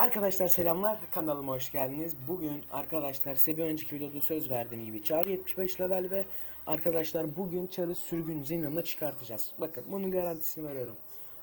Arkadaşlar selamlar kanalıma hoş geldiniz. Bugün arkadaşlar size bir önceki videoda söz verdiğim gibi Çar 75 level ve arkadaşlar bugün Çar'ı sürgün zindanına çıkartacağız. Bakın bunun garantisini veriyorum.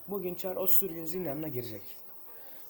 Bugün Çar o sürgün zindanına girecek.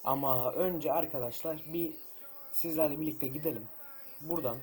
Ama önce arkadaşlar bir sizlerle birlikte gidelim. Buradan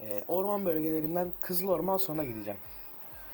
e, orman bölgelerinden Kızıl Orman sonra gideceğim.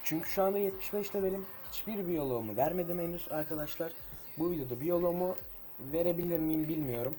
Çünkü şu anda 75 levelim. Hiçbir biyoloğumu vermedim henüz arkadaşlar. Bu videoda biyoloğumu verebilir miyim bilmiyorum.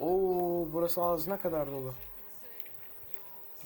Oo burası ağzına kadar dolu.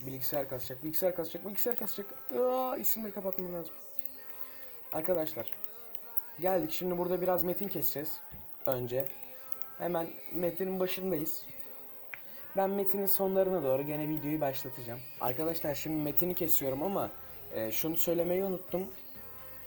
Bilgisayar kasacak, bilgisayar kasacak, bilgisayar kasacak. Aa, isimleri kapatmam lazım. Arkadaşlar geldik şimdi burada biraz metin keseceğiz. Önce hemen metinin başındayız. Ben metinin sonlarına doğru gene videoyu başlatacağım. Arkadaşlar şimdi metini kesiyorum ama e, şunu söylemeyi unuttum.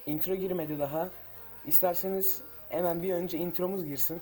Intro girmedi daha. İsterseniz hemen bir önce intromuz girsin.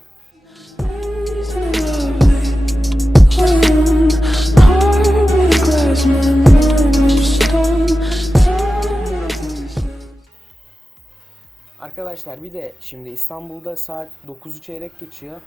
Arkadaşlar bir de şimdi İstanbul'da saat 9'u çeyrek geçiyor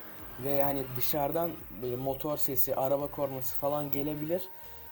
ve yani dışarıdan böyle motor sesi, araba kornası falan gelebilir.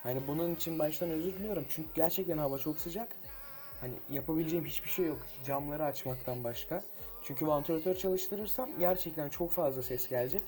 Hani bunun için baştan özür diliyorum çünkü gerçekten hava çok sıcak. Hani yapabileceğim hiçbir şey yok camları açmaktan başka. Çünkü vantilatör çalıştırırsam gerçekten çok fazla ses gelecek.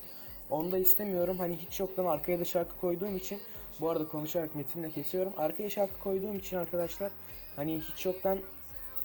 Onu da istemiyorum. Hani hiç yoktan arkaya da şarkı koyduğum için bu arada konuşarak metinle kesiyorum. Arkaya şarkı koyduğum için arkadaşlar hani hiç yoktan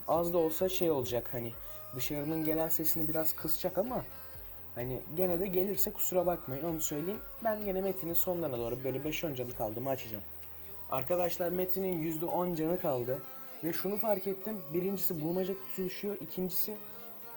az da olsa şey olacak hani dışarının gelen sesini biraz kısacak ama hani gene de gelirse kusura bakmayın onu söyleyeyim. Ben gene metinin sonlarına doğru böyle 5-10 canı kaldı mı açacağım. Arkadaşlar metinin %10 canı kaldı. Ve şunu fark ettim. Birincisi bulmaca kutusu düşüyor. İkincisi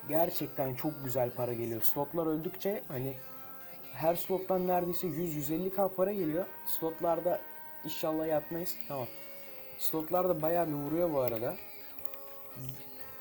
gerçekten çok güzel para geliyor. Slotlar öldükçe hani her slottan neredeyse 100-150k para geliyor. Slotlarda inşallah yatmayız. Tamam. Slotlarda bayağı bir vuruyor bu arada.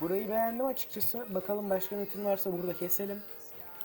Burayı beğendim açıkçası. Bakalım başka metin varsa burada keselim.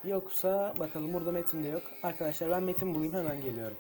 Yoksa bakalım burada metin de yok. Arkadaşlar ben metin bulayım hemen geliyorum.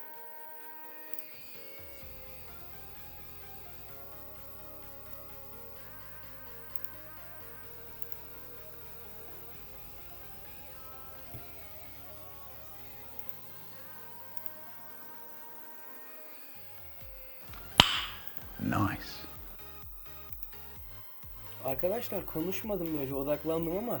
Arkadaşlar konuşmadım böyle odaklandım ama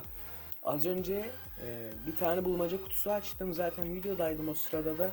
az önce e, bir tane bulmaca kutusu açtım. Zaten videodaydım o sırada da.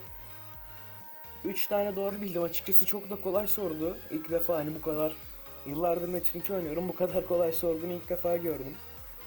3 tane doğru bildim. Açıkçası çok da kolay sordu. İlk defa hani bu kadar yıllardır Metin 2 oynuyorum. Bu kadar kolay sorduğunu ilk defa gördüm.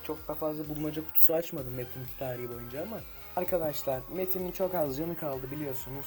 Çok da fazla bulmaca kutusu açmadım Metin 2 tarihi boyunca ama. Arkadaşlar Metin'in çok az canı kaldı biliyorsunuz.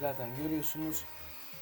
Zaten görüyorsunuz.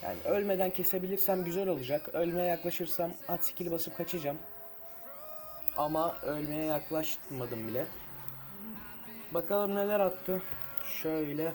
Yani ölmeden kesebilirsem güzel olacak. Ölmeye yaklaşırsam at skill basıp kaçacağım ama ölmeye yaklaşmadım bile. Bakalım neler attı. Şöyle.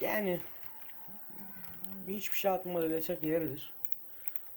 Yani hiçbir şey atmadı desek yeridir.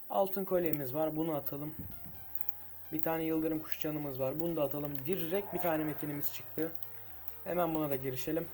Altın kolyemiz var. Bunu atalım. Bir tane yıldırım kuş canımız var. Bunu da atalım. Direkt bir tane metinimiz çıktı. Hemen buna da girişelim.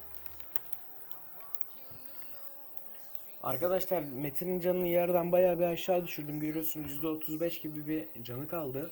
Arkadaşlar Metin'in canını yerden bayağı bir aşağı düşürdüm. Görüyorsunuz %35 gibi bir canı kaldı.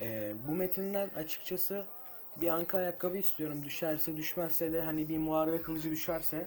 Ee, bu Metin'den açıkçası bir anka ayakkabı istiyorum. Düşerse düşmezse de hani bir muharebe kılıcı düşerse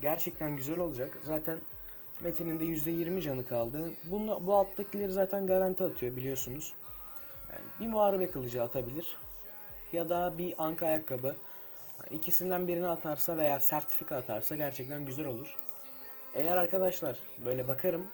gerçekten güzel olacak. Zaten Metin'in de %20 canı kaldı. Bunu, bu alttakileri zaten garanti atıyor biliyorsunuz. Yani bir muharebe kılıcı atabilir. Ya da bir anka ayakkabı. İkisinden birini atarsa veya sertifika atarsa gerçekten güzel olur. Eğer arkadaşlar böyle bakarım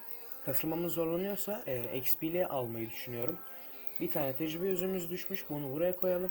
kasılmamız zorlanıyorsa e, XP'li almayı düşünüyorum. Bir tane tecrübe yüzümüz düşmüş bunu buraya koyalım.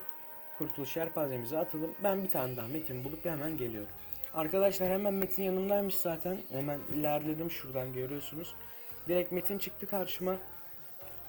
Kurtuluş yelpazemize atalım. Ben bir tane daha metin bulup hemen geliyorum. Arkadaşlar hemen metin yanımdaymış zaten. Hemen ilerledim şuradan görüyorsunuz. Direkt metin çıktı karşıma.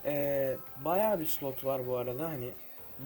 Ee, bayağı bir slot var bu arada hani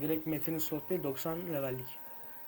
direkt metinin slot değil 90 levellik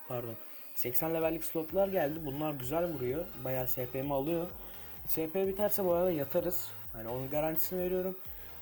pardon 80 levellik slotlar geldi. Bunlar güzel vuruyor. Bayağı SP'mi alıyor. SP biterse bu arada yatarız. Hani onun garantisini veriyorum.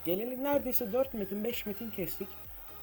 Gelelim neredeyse 4 metin 5 metin kestik.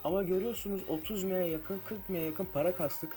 Ama görüyorsunuz 30 M'ye yakın 40 M'ye yakın para kastık.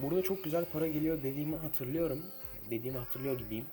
Burada çok güzel para geliyor dediğimi hatırlıyorum. Dediğimi hatırlıyor gibiyim.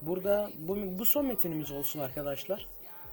Burada bu, bu son metinimiz olsun arkadaşlar.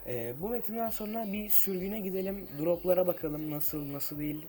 Ee, bu metinden sonra bir sürgüne gidelim. Droplara bakalım nasıl nasıl değil.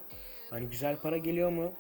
Hani güzel para geliyor mu?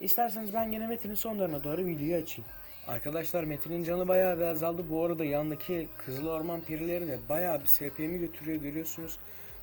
İsterseniz ben gene metinin sonlarına doğru videoyu açayım. Arkadaşlar metinin canı bayağı bir azaldı. Bu arada yandaki Kızıl Orman pirileri de bayağı bir SPM'i götürüyor görüyorsunuz.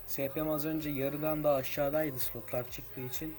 SPM az önce yarıdan daha aşağıdaydı slotlar çıktığı için.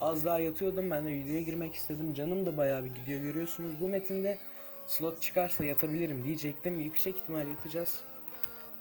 Az daha yatıyordum ben de videoya girmek istedim. Canım da bayağı bir gidiyor görüyorsunuz. Bu metinde slot çıkarsa yatabilirim diyecektim. Yüksek ihtimal yatacağız.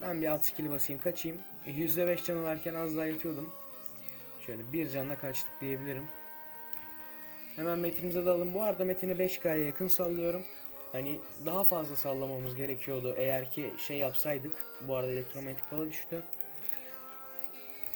Ben bir alt skill basayım kaçayım. E, %5 canı varken az daha yatıyordum. Şöyle bir canla kaçtık diyebilirim. Hemen metimize dalalım. Bu arada metini 5K'ya yakın sallıyorum. Hani daha fazla sallamamız gerekiyordu eğer ki şey yapsaydık. Bu arada elektromanyetik pala düştü.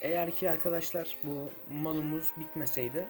Eğer ki arkadaşlar bu malumuz bitmeseydi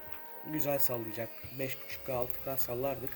güzel sallayacak. 5.5K 6K sallardık.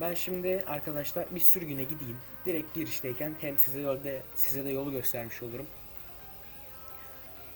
Ben şimdi arkadaşlar bir sürgüne gideyim. Direkt girişteyken hem size yolda size de yolu göstermiş olurum.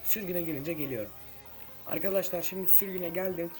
Sürgüne girince geliyorum. Arkadaşlar şimdi sürgüne geldik.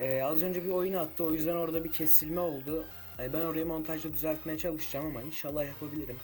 Ee, az önce bir oyun attı o yüzden orada bir kesilme oldu. Ee, ben orayı montajda düzeltmeye çalışacağım ama inşallah yapabilirim.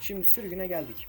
Şimdi sürgüne geldik.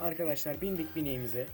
Arkadaşlar bindik bineğimize.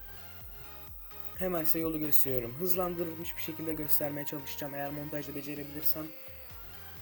Hemen size yolu gösteriyorum. Hızlandırılmış bir şekilde göstermeye çalışacağım eğer montajda becerebilirsem.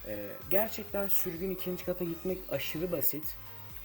Ee, gerçekten sürgün ikinci kata gitmek aşırı basit.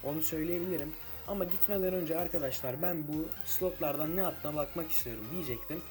Onu söyleyebilirim. Ama gitmeden önce arkadaşlar ben bu slotlardan ne attığına bakmak istiyorum diyecektim.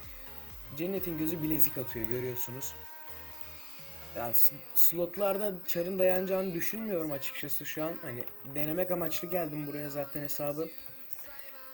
Cennetin gözü bilezik atıyor görüyorsunuz. Yani slotlarda çarın dayanacağını düşünmüyorum açıkçası şu an. Hani denemek amaçlı geldim buraya zaten hesabı.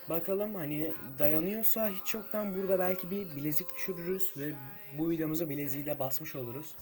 Bakalım hani dayanıyorsa hiç yoktan burada belki bir bilezik düşürürüz ve bu videomuzu bileziğiyle basmış oluruz.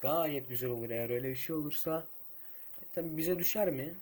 Gayet güzel olur eğer öyle bir şey olursa. Tabi bize düşer mi?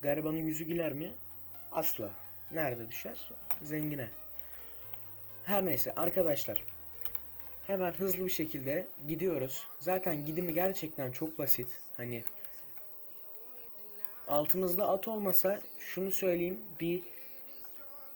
Garibanın yüzü güler mi? Asla. Nerede düşer? Zengine. Her neyse arkadaşlar. Hemen hızlı bir şekilde gidiyoruz. Zaten gidimi gerçekten çok basit. Hani altımızda at olmasa şunu söyleyeyim bir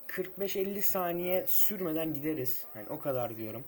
45-50 saniye sürmeden gideriz. Hani o kadar diyorum.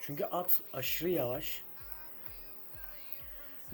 Çünkü at aşırı yavaş.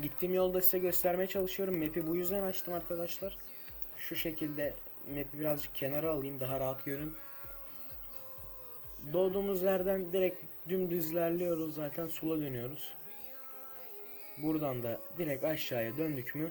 Gittiğim yolda size göstermeye çalışıyorum. Map'i bu yüzden açtım arkadaşlar. Şu şekilde map'i birazcık kenara alayım daha rahat görün. Doğduğumuz yerden direkt dümdüz ilerliyoruz zaten sola dönüyoruz. Buradan da direkt aşağıya döndük mü?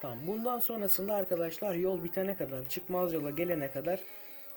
Tamam bundan sonrasında arkadaşlar yol bitene kadar çıkmaz yola gelene kadar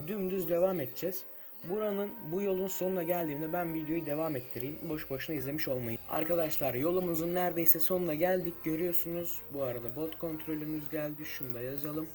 dümdüz devam edeceğiz. Buranın bu yolun sonuna geldiğimde ben videoyu devam ettireyim. Boş boşuna izlemiş olmayın. Arkadaşlar yolumuzun neredeyse sonuna geldik. Görüyorsunuz. Bu arada bot kontrolümüz geldi. Şunu da yazalım.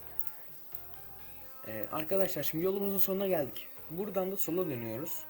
Ee, arkadaşlar şimdi yolumuzun sonuna geldik. Buradan da sola dönüyoruz.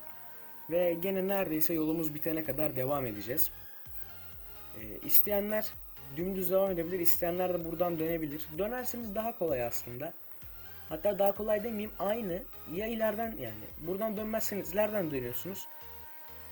Ve gene neredeyse yolumuz bitene kadar devam edeceğiz. Ee, isteyenler dümdüz devam edebilir. isteyenler de buradan dönebilir. Dönerseniz daha kolay aslında. Hatta daha kolay demeyeyim aynı ya ileriden yani buradan dönmezseniz ileriden dönüyorsunuz.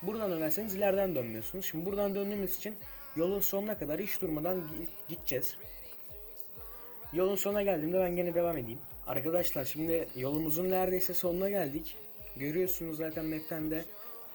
Buradan dönerseniz ileriden dönmüyorsunuz. Şimdi buradan döndüğümüz için yolun sonuna kadar hiç durmadan gi- gideceğiz. Yolun sonuna geldiğimde ben gene devam edeyim. Arkadaşlar şimdi yolumuzun neredeyse sonuna geldik. Görüyorsunuz zaten map'ten de.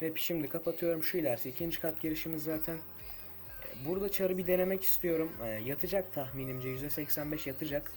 Map'i şimdi kapatıyorum. Şu ilerisi ikinci kat girişimiz zaten. E, Burada çarı bir denemek istiyorum. E, Yatacak tahminimce %85 yatacak.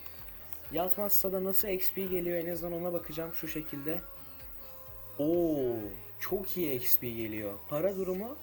Yatmazsa da nasıl XP geliyor en azından ona bakacağım şu şekilde. Oo, çok iyi XP geliyor. Para durumu.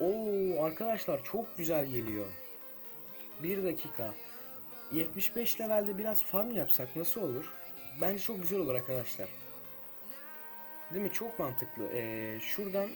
Oo arkadaşlar çok güzel geliyor. Bir dakika. 75 levelde biraz farm yapsak nasıl olur? Bence çok güzel olur arkadaşlar. Değil mi? Çok mantıklı. Ee, şuradan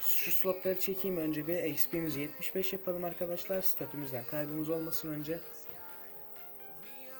şu slotları çekeyim önce bir XP'mizi 75 yapalım arkadaşlar. Statümüzden kaybımız olmasın önce.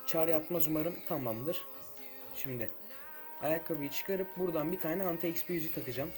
Çağrı yapmaz umarım tamamdır. Şimdi ayakkabıyı çıkarıp buradan bir tane anti XP yüzüğü takacağım.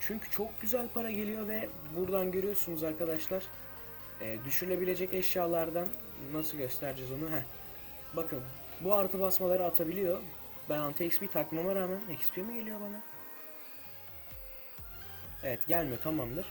Çünkü çok güzel para geliyor ve buradan görüyorsunuz arkadaşlar. E, düşürülebilecek eşyalardan nasıl göstereceğiz onu? Heh. Bakın bu artı basmaları atabiliyor. Ben anti XP takmama rağmen XP mi geliyor bana? Evet gelmiyor tamamdır.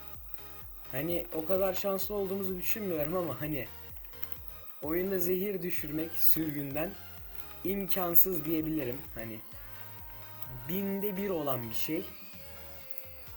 Hani o kadar şanslı olduğumuzu düşünmüyorum ama hani oyunda zehir düşürmek sürgünden imkansız diyebilirim. Hani binde bir olan bir şey.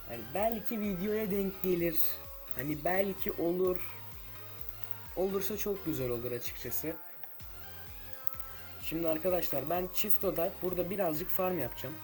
Hani belki videoya denk gelir. Hani belki olur. Olursa çok güzel olur açıkçası. Şimdi arkadaşlar ben çift oda burada birazcık farm yapacağım.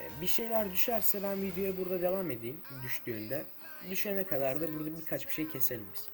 Ee, Bir şeyler düşerse ben videoya burada devam edeyim düştüğünde. Düşene kadar da burada birkaç bir şey keselim biz.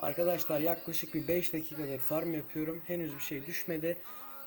Arkadaşlar yaklaşık bir 5 dakikadır farm yapıyorum. Henüz bir şey düşmedi.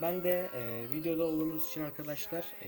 Ben de e, videoda olduğumuz için arkadaşlar e,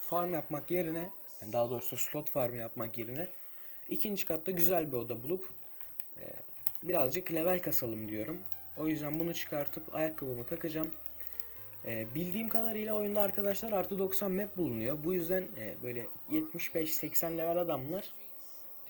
farm yapmak yerine yani daha doğrusu slot farm yapmak yerine ikinci katta güzel bir oda bulup e, birazcık level kasalım diyorum. O yüzden bunu çıkartıp ayakkabımı takacağım. E, bildiğim kadarıyla oyunda arkadaşlar artı 90 map bulunuyor. Bu yüzden e, böyle 75-80 level adamlar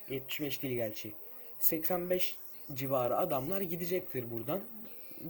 75 değil gerçi. 85 civarı adamlar gidecektir buradan.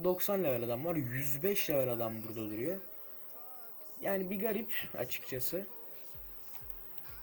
90 level adam var. 105 level adam burada duruyor. Yani bir garip açıkçası.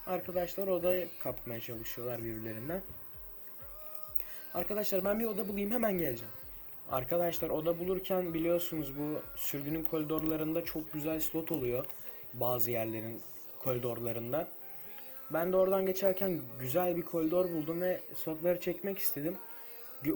Arkadaşlar odayı kapmaya çalışıyorlar birbirlerinden. Arkadaşlar ben bir oda bulayım hemen geleceğim. Arkadaşlar oda bulurken biliyorsunuz bu sürgünün koridorlarında çok güzel slot oluyor. Bazı yerlerin koridorlarında. Ben de oradan geçerken güzel bir koridor buldum ve slotları çekmek istedim.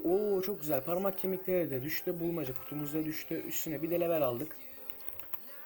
O çok güzel. Parmak kemikleri de düştü. Bulmaca kutumuzda düştü. Üstüne bir de level aldık.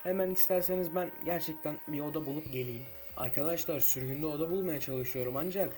Hemen isterseniz ben gerçekten bir oda bulup geleyim. Arkadaşlar sürgünde oda bulmaya çalışıyorum ancak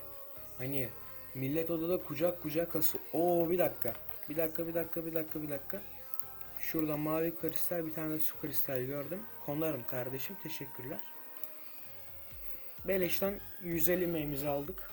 hani millet odada kucak kucak kası. Oo bir dakika. Bir dakika bir dakika bir dakika bir dakika. Şurada mavi kristal bir tane de su kristal gördüm. Konarım kardeşim teşekkürler. Beleşten 150 meyimizi aldık.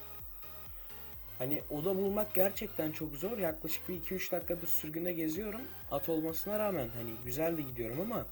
Hani oda bulmak gerçekten çok zor. Yaklaşık bir 2-3 dakikadır sürgünde geziyorum. At olmasına rağmen hani güzel de gidiyorum ama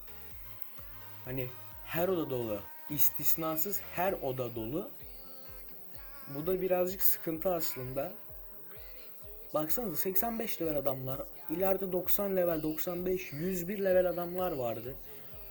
hani her oda dolu. İstisnasız her oda dolu. Bu da birazcık sıkıntı aslında. Baksanıza 85 level adamlar. ileride 90 level, 95, 101 level adamlar vardı.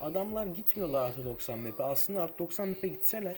Adamlar gitmiyorlar artı 90 map'e. Aslında artı 90 map'e gitseler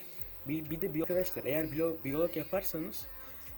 bir, bir de bir arkadaşlar eğer biyolog, biyolog yaparsanız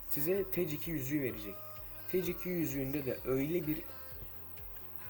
size TEC2 yüzüğü verecek. TEC2 yüzüğünde de öyle bir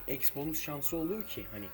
X şansı oluyor ki hani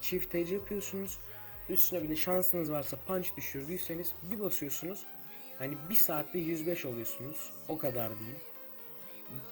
çift TC yapıyorsunuz. Üstüne bir de şansınız varsa punch düşürdüyseniz bir basıyorsunuz. Hani bir saatte 105 oluyorsunuz. O kadar diyeyim.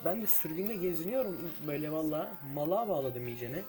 Ben de sürgünde geziniyorum böyle valla. Mala bağladım iyicene.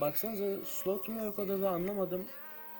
Baksanıza slot mu yok odada anlamadım.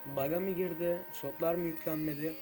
Bug'a mı girdi? Slotlar mı yüklenmedi?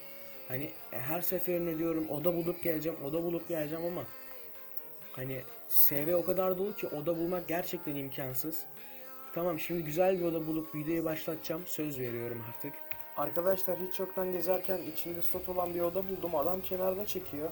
Hani her seferinde diyorum oda bulup geleceğim, oda bulup geleceğim ama hani SV o kadar dolu ki oda bulmak gerçekten imkansız. Tamam şimdi güzel bir oda bulup videoyu başlatacağım. Söz veriyorum artık. Arkadaşlar hiç yoktan gezerken içinde slot olan bir oda buldum. Adam kenarda çekiyor.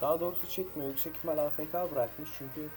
Daha doğrusu çekmiyor. Yüksek ihtimal AFK bırakmış çünkü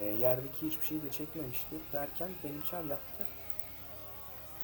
e, yerdeki hiçbir şeyi de çekmemişti. Derken benim çar yattı.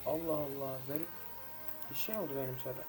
Allah Allah garip bir şey oldu benim çara.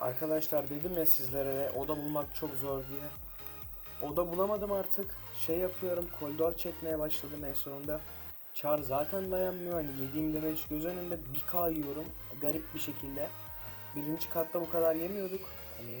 Arkadaşlar dedim ya sizlere oda bulmak çok zor diye. Oda bulamadım artık. Şey yapıyorum koridor çekmeye başladım en sonunda. Çar zaten dayanmıyor. Hani yediğim demeç göz önünde bir K yiyorum. Garip bir şekilde. Birinci katta bu kadar yemiyorduk. Hani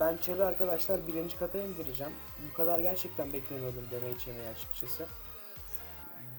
ben çarı arkadaşlar birinci kata indireceğim. Bu kadar gerçekten beklemiyordum demeç yemeyi açıkçası.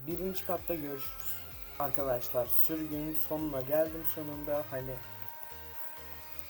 Birinci katta görüşürüz. Arkadaşlar sürgünün sonuna geldim sonunda. Hani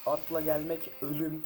atla gelmek ölüm.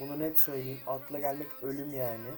Bunu net söyleyeyim. Atla gelmek ölüm yani.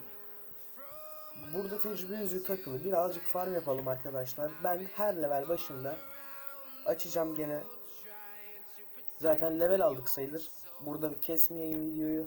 Burada tecrübe yüzüğü takılı. Birazcık farm yapalım arkadaşlar. Ben her level başında açacağım gene. Zaten level aldık sayılır. Burada kesmeyeyim videoyu.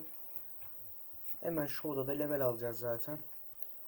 Hemen şu odada level alacağız zaten.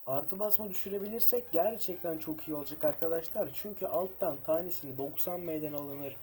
Artı basma düşürebilirsek gerçekten çok iyi olacak arkadaşlar. Çünkü alttan tanesini 90 M'den alınır.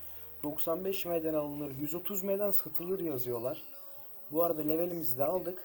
95 M'den alınır. 130 M'den satılır yazıyorlar. Bu arada levelimizi de aldık.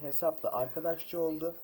Hesapta arkadaşçı oldu.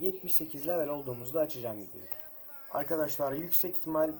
78 level olduğumuzda açacağım videoyu. Arkadaşlar yüksek ihtimal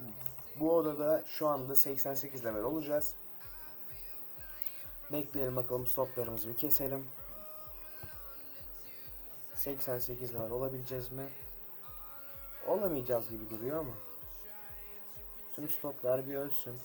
bu odada şu anda 88 level olacağız. Bekleyelim bakalım stoklarımızı bir keselim. 88 level olabileceğiz mi? Olamayacağız gibi duruyor ama. Tüm stoklar bir ölsün.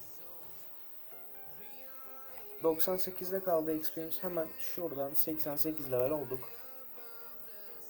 98'de kaldı XP'miz hemen şuradan 88 level olduk.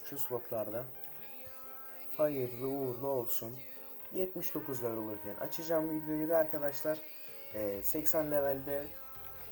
Şu slotlarda. Hayırlı uğurlu olsun. 79 level olurken açacağım videoyu da arkadaşlar. Ee, 80 levelde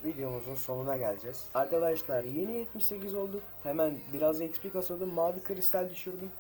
videomuzun sonuna geleceğiz. Arkadaşlar yeni 78 olduk. Hemen biraz XP kasıldım. Mavi kristal düşürdüm.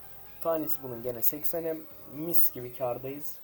Tanesi bunun gene 80'e mis gibi kardayız.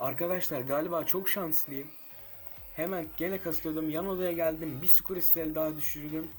Arkadaşlar galiba çok şanslıyım. Hemen gene kasıyordum. Yan odaya geldim. Bir skor isteli daha düşürdüm.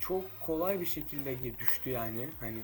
Çok kolay bir şekilde düştü yani. Hani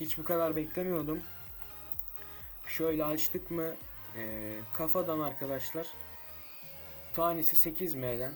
hiç bu kadar beklemiyordum. Şöyle açtık mı ee, kafadan arkadaşlar tanesi 8 M'den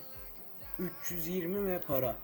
320 M para.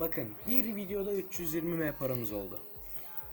Bakın bir videoda 320 M paramız oldu.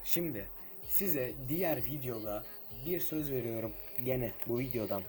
Şimdi size diğer videoda bir söz veriyorum gene bu videodan.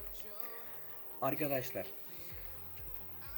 Arkadaşlar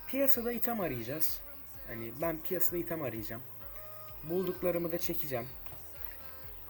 piyasada item arayacağız. Hani ben piyasada item arayacağım. Bulduklarımı da çekeceğim.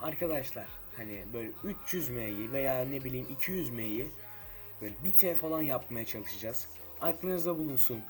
Arkadaşlar hani böyle 300 M'yi veya ne bileyim 200 M'yi böyle 1 T falan yapmaya çalışacağız. Aklınızda bulunsun.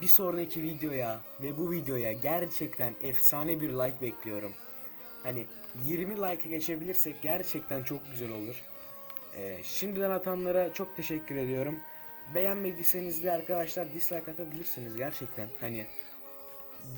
Bir sonraki videoya ve bu videoya gerçekten efsane bir like bekliyorum. Hani 20 like'a geçebilirsek gerçekten çok güzel olur. Ee, şimdiden atanlara çok teşekkür ediyorum. Beğenmediyseniz de arkadaşlar dislike atabilirsiniz gerçekten. Hani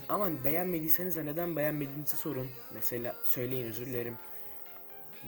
ama beğenmediyseniz de neden beğenmediğinizi sorun. Mesela söyleyin özür dilerim.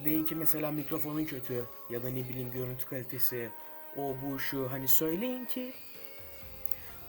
Deyin ki mesela mikrofonun kötü ya da ne bileyim görüntü kalitesi o bu şu hani söyleyin ki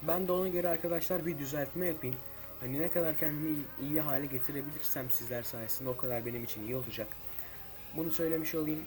ben de ona göre arkadaşlar bir düzeltme yapayım. Hani ne kadar kendimi iyi, hale getirebilirsem sizler sayesinde o kadar benim için iyi olacak. Bunu söylemiş olayım.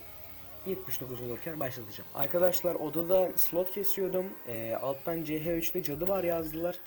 79 olurken başlatacağım. Arkadaşlar odada slot kesiyordum. Ee, alttan CH3'te cadı var yazdılar.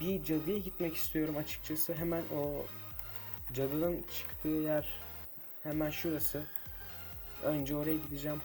Bir cadıya gitmek istiyorum açıkçası. Hemen o cadının çıktığı yer hemen şurası. Önce oraya gideceğim.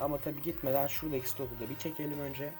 Ama tabi gitmeden şuradaki slotu da bir çekelim önce.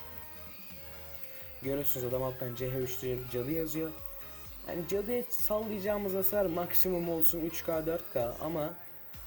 Görüyorsunuz adam alttan CH3'te cadı yazıyor. Yani cadıya sallayacağımız hasar maksimum olsun 3K 4K ama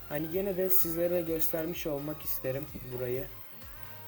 hani gene de sizlere göstermiş olmak isterim burayı.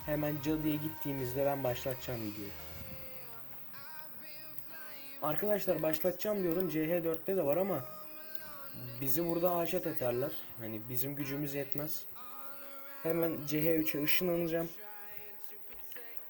Hemen cadıya gittiğimizde ben başlatacağım videoyu. Arkadaşlar başlatacağım diyorum CH4'te de var ama bizi burada haşet ederler. Hani bizim gücümüz yetmez. Hemen CH3'e ışınlanacağım.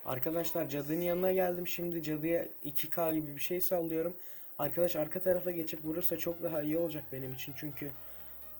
Arkadaşlar cadının yanına geldim şimdi cadıya 2K gibi bir şey sallıyorum. Arkadaş arka tarafa geçip vurursa çok daha iyi olacak benim için çünkü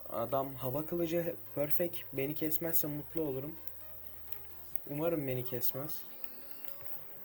adam hava kılıcı perfect beni kesmezse mutlu olurum. Umarım beni kesmez.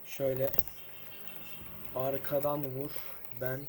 Şöyle arkadan vur ben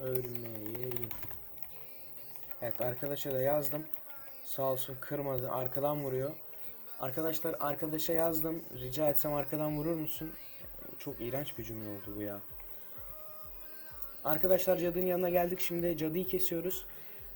ölmeyeyim. Evet arkadaşa da yazdım. Sağ olsun kırmadı arkadan vuruyor. Arkadaşlar arkadaşa yazdım. Rica etsem arkadan vurur musun? Çok iğrenç bir cümle oldu bu ya. Arkadaşlar cadının yanına geldik. Şimdi cadıyı kesiyoruz.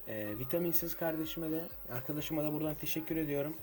Ee, vitaminsiz kardeşime de arkadaşıma da buradan teşekkür ediyorum.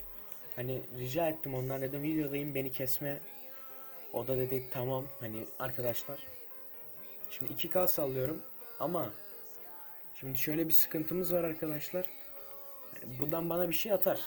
Hani rica ettim ondan dedim videodayım beni kesme. O da dedi tamam hani arkadaşlar. Şimdi 2K sallıyorum ama şimdi şöyle bir sıkıntımız var arkadaşlar. Yani buradan bana bir şey atar.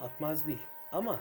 Atmaz değil. Ama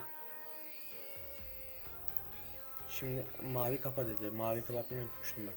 Şimdi mavi kapa dedi. Mavi kapatmayı unutmuştum ben.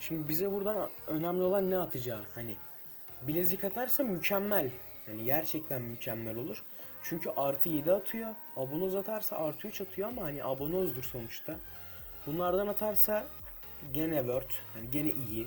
Şimdi bize buradan önemli olan ne atacağı. Hani bilezik atarsa mükemmel. Yani gerçekten mükemmel olur. Çünkü artı 7 atıyor. Abonoz atarsa artı 3 atıyor ama hani abonozdur sonuçta. Bunlardan atarsa gene word. Hani gene iyi.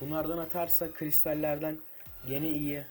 Bunlardan atarsa kristallerden gene iyi.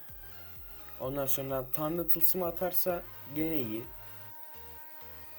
Ondan sonra tanrı tılsımı atarsa gene iyi.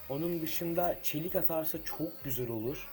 Onun dışında çelik atarsa çok güzel olur.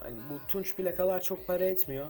Hani bu tunç plakalar çok para etmiyor.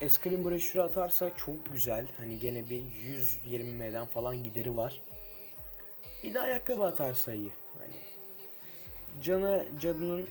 Eskrim broşürü atarsa çok güzel. Hani gene bir 120 M'den falan gideri var. Bir de ayakkabı atarsa iyi. Hani canı cadının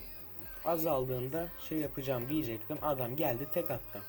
azaldığında şey yapacağım diyecektim. Adam geldi tek attı.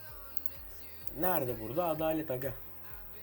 Nerede burada adalet aga?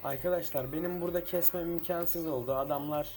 Arkadaşlar benim burada kesmem imkansız oldu. Adamlar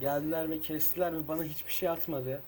geldiler ve kestiler ve bana hiçbir şey atmadı.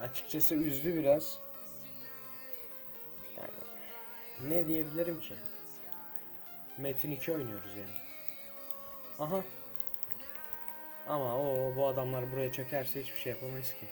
Açıkçası üzdü biraz. Yani ne diyebilirim ki? Metin 2 oynuyoruz yani. Aha. Ama o bu adamlar buraya çökerse hiçbir şey yapamayız ki.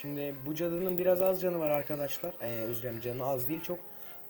Şimdi bu cadının biraz az canı var arkadaşlar. Ee, özür dilerim canı az değil çok.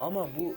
Ama bu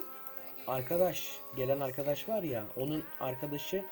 arkadaş gelen arkadaş var ya onun arkadaşı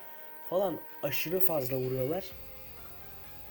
falan aşırı fazla vuruyorlar.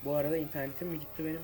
Bu arada internetim mi gitti benim?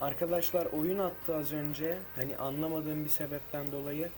Arkadaşlar oyun attı az önce. Hani anlamadığım bir sebepten dolayı.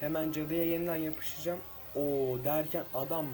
Hemen cadıya yeniden yapışacağım. O derken adam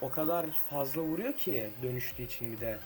o kadar fazla vuruyor ki dönüştüğü için bir de.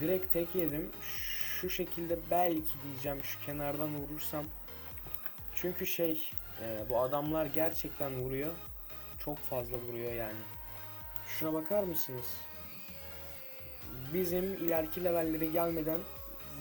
Direkt tek yedim. Şu şekilde belki diyeceğim şu kenardan vurursam. Çünkü şey e, bu adamlar gerçekten vuruyor. Çok fazla vuruyor yani. Şuna bakar mısınız? Bizim ileriki levellere gelmeden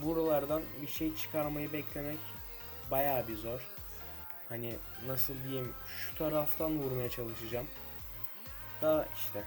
buralardan bir şey çıkarmayı beklemek bayağı bir zor. Hani nasıl diyeyim şu taraftan vurmaya çalışacağım. Da işte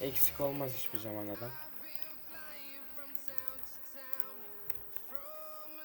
eksik olmaz hiçbir zaman adam.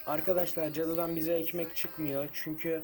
Arkadaşlar cadıdan bize ekmek çıkmıyor çünkü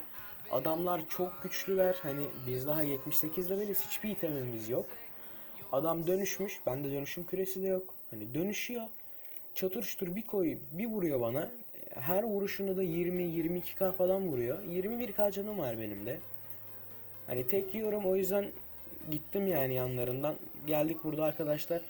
adamlar çok güçlüler. Hani biz daha 78 leveliz hiçbir itemimiz yok. Adam dönüşmüş. Bende dönüşüm küresi de yok. Hani dönüşüyor. Çatır çutur bir koy bir vuruyor bana. Her vuruşunda da 20-22k falan vuruyor. 21k canım var benim de. Hani tek yiyorum o yüzden gittim yani yanlarından. Geldik burada arkadaşlar.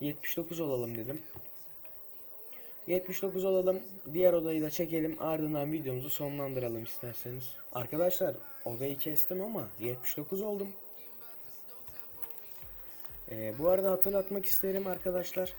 79 olalım dedim. 79 olalım. Diğer odayı da çekelim. Ardından videomuzu sonlandıralım isterseniz. Arkadaşlar odayı kestim ama 79 oldum. Ee, bu arada hatırlatmak isterim arkadaşlar.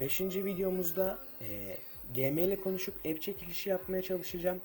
5. videomuzda e, GM ile konuşup app çekilişi yapmaya çalışacağım.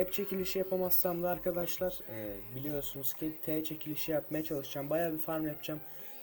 App çekilişi yapamazsam da arkadaşlar e, biliyorsunuz ki T çekilişi yapmaya çalışacağım. Bayağı bir farm yapacağım.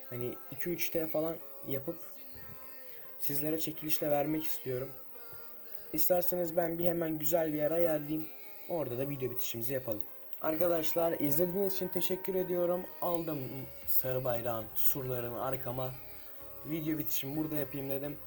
Hani 2-3 T falan yapıp sizlere çekilişle vermek istiyorum. İsterseniz ben bir hemen güzel bir yer ayarlayayım. Orada da video bitişimizi yapalım. Arkadaşlar izlediğiniz için teşekkür ediyorum. Aldım sarı bayrağın surlarını arkama. Video bitişimi burada yapayım dedim.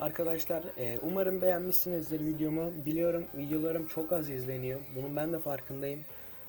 Arkadaşlar e, umarım beğenmişsinizdir videomu. Biliyorum videolarım çok az izleniyor. Bunun ben de farkındayım.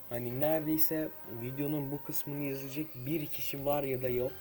Hani neredeyse videonun bu kısmını izleyecek bir kişi var ya da yok.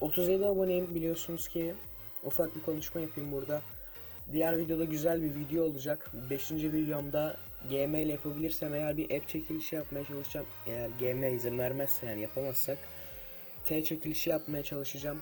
37 aboneyim biliyorsunuz ki. Ufak bir konuşma yapayım burada. Diğer videoda güzel bir video olacak. 5. videomda GM ile yapabilirsem eğer bir app çekilişi yapmaya çalışacağım. Eğer GM izin vermezse yani yapamazsak T çekilişi yapmaya çalışacağım.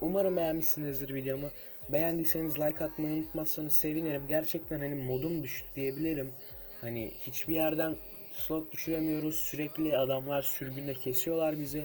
Umarım beğenmişsinizdir videomu. Beğendiyseniz like atmayı unutmazsanız sevinirim. Gerçekten hani modum düştü diyebilirim. Hani hiçbir yerden slot düşüremiyoruz. Sürekli adamlar sürgünle kesiyorlar bizi.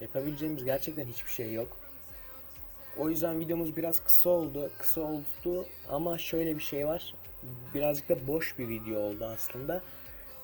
Yapabileceğimiz gerçekten hiçbir şey yok. O yüzden videomuz biraz kısa oldu. Kısa oldu ama şöyle bir şey var. Birazcık da boş bir video oldu aslında.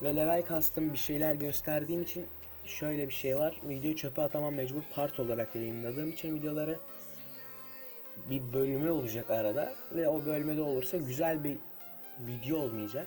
Ve level kastım bir şeyler gösterdiğim için şöyle bir şey var. Videoyu çöpe atamam mecbur part olarak yayınladığım için videoları bir bölümü olacak arada ve o bölmede olursa güzel bir video olmayacak.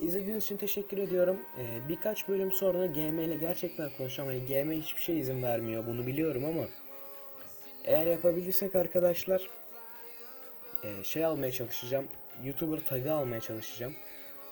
İzlediğiniz için teşekkür ediyorum. Ee, birkaç bölüm sonra GM ile gerçekten konuşacağım. Hani GM hiçbir şey izin vermiyor bunu biliyorum ama eğer yapabilirsek arkadaşlar e, şey almaya çalışacağım. YouTuber tagı almaya çalışacağım.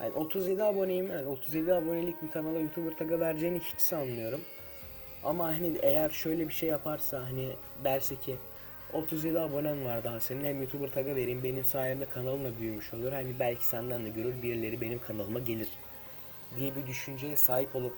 Yani 37 aboneyim. Yani 37 abonelik bir kanala YouTuber tagı vereceğini hiç sanmıyorum. Ama hani eğer şöyle bir şey yaparsa hani derse ki 37 abonen var daha senin hem YouTuber tagı vereyim benim sayemde kanalın da büyümüş olur. Hani belki senden de görür birileri benim kanalıma gelir diye bir düşünceye sahip olup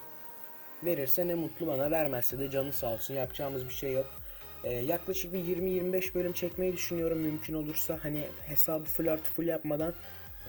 verirse ne mutlu bana vermezse de canı sağ olsun yapacağımız bir şey yok. Ee, yaklaşık bir 20-25 bölüm çekmeyi düşünüyorum mümkün olursa hani hesabı full artı full yapmadan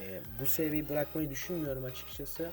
e, bu seviyeyi bırakmayı düşünmüyorum açıkçası.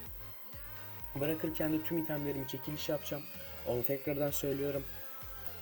Bırakırken de tüm itemlerimi çekiliş yapacağım. Onu tekrardan söylüyorum.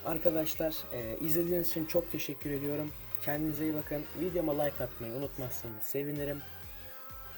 Arkadaşlar e, izlediğiniz için çok teşekkür ediyorum. Kendinize iyi bakın. Videoma like atmayı unutmazsanız sevinirim.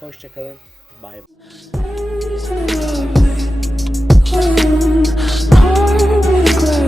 Hoşçakalın. Bye.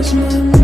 Heart